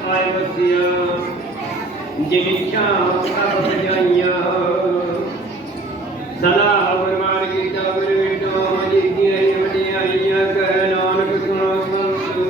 प्रायवस्य जिमिक्षा प्रपजन्य सदा भगवान की तावर विटो मजिज्ञ यमने अय्य कह नानक सुनो संसु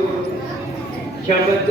शब्द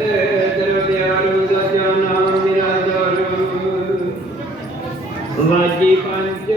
द्रव्यारु दजानाम निराजारु वाजी पंच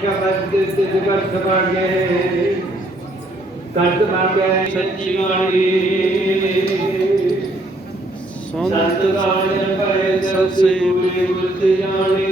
शब्द तिजकर सभागे कर्तभागे सच्चिवाणी ਜਰ ਵਾਜੀ ਪੰਜ ਸ਼ਬਦ ਤਿਸ ਕਰਤ ਬਾਗੇ ਕਰਤ ਬਾਗੇ ਸੱਚੀ ਬਾਣੀ ਸੰਤ ਗਾਣ ਪਏ ਸਸੇ ਪੂਰੇ ਗੁਰਤ ਜਾਣੇ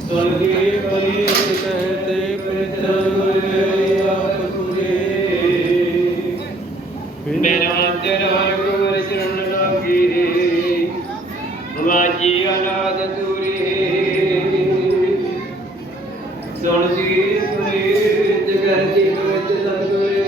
ਸਵਰਗੀ ਪਰੀ ਕਹਤੇ ਪ੍ਰਿਤਨ ਗੁਰੇ ਆਪ ਪੂਰੇ ਮੇਰਾ ਤੇਰਾ ਗੁਰ ਚਰਨ ਲਾਗੀ ਵਾਜੀ ਅਨਾਦ ਤੂਰੀ ਸੁਣ ਜੀ ਸੁਣੀ ਜਗਤੀ ਵਿੱਚ ਸਤਗੁਰੇ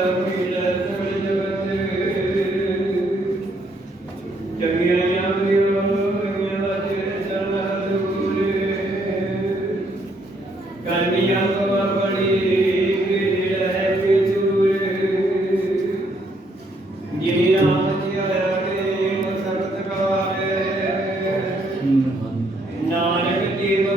கையம்பவடி